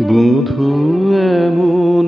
বধু এমন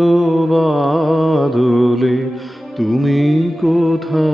বাদলে তুমি কোথা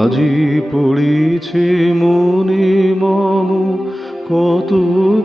আজি পড়িছে মনে মম, কত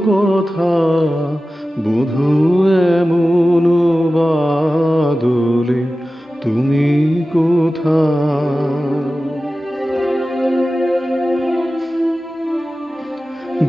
কথা। বধু এমন বাদলে তুমি কোথা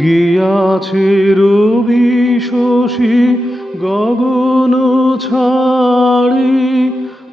গিয়াছে রবি শশী, গগন ছাড়ি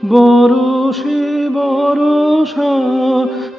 বরষে বরষা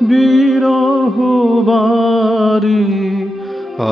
বিরহ বারি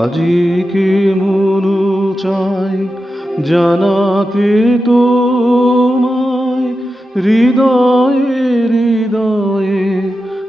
আজি কে মনু চাই জানাতে তোমায়, হৃদয়ে হৃদয়ে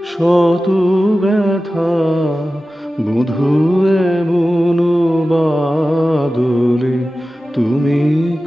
শত ব্যথা বধু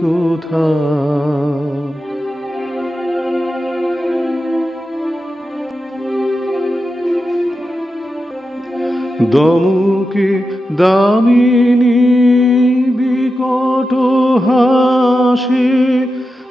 কোথা? দমুকে দামিনী বিকট হাসে,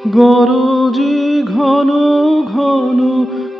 গরজে ঘন ঘন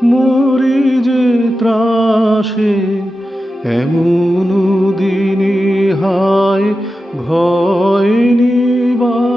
মরি যে ত্রাসে, এমন দিনে হায় ভয় নিবারি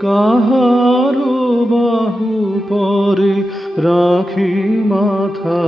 কাহারো বাহু পরে রাখি মাথা,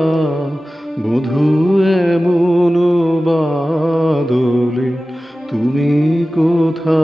বধু এমন বাদলে তুমি কোথা?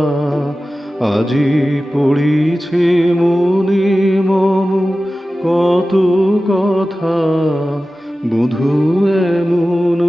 আজি পড়িছে মনে মম কত কথা, বধু এমন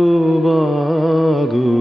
বাদলে